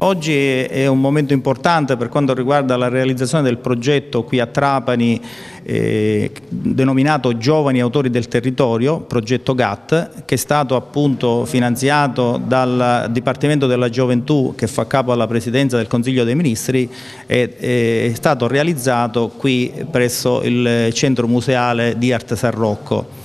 oggi è un momento importante per quanto riguarda la realizzazione del progetto qui a Trapani eh, denominato Giovani Autori del Territorio, progetto GATT, che è stato appunto finanziato dal Dipartimento della Gioventù che fa capo alla Presidenza del Consiglio dei Ministri e è stato realizzato qui presso il Centro Museale di Arte San Rocco.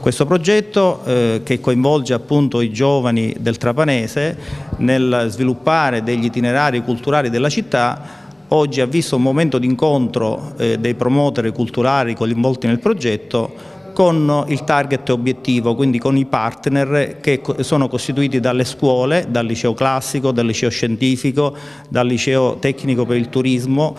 Questo progetto eh, che coinvolge appunto i giovani del Trapanese nel sviluppare degli itinerari culturali della città. Oggi ha visto un momento di incontro eh, dei promotori culturali coinvolti nel progetto con il target obiettivo, quindi con i partner che sono costituiti dalle scuole, dal liceo classico, dal liceo scientifico, dal liceo tecnico per il turismo,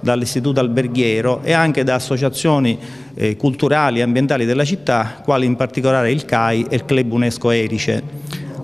dall'istituto alberghiero e anche da associazioni eh, culturali e ambientali della città, quali in particolare il CAI e il Club UNESCO Erice.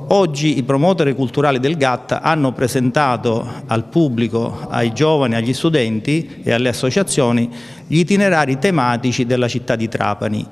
Oggi i promotori culturali del GATT hanno presentato al pubblico, ai giovani, agli studenti e alle associazioni gli itinerari tematici della città di Trapani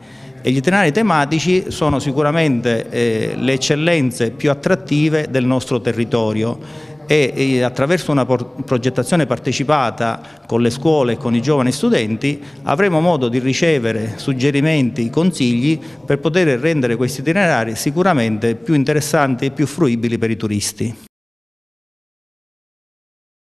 e gli itinerari tematici sono sicuramente eh, le eccellenze più attrattive del nostro territorio e, e attraverso una progettazione partecipata con le scuole e con i giovani studenti avremo modo di ricevere suggerimenti, consigli per poter rendere questi itinerari sicuramente più interessanti e più fruibili per i turisti.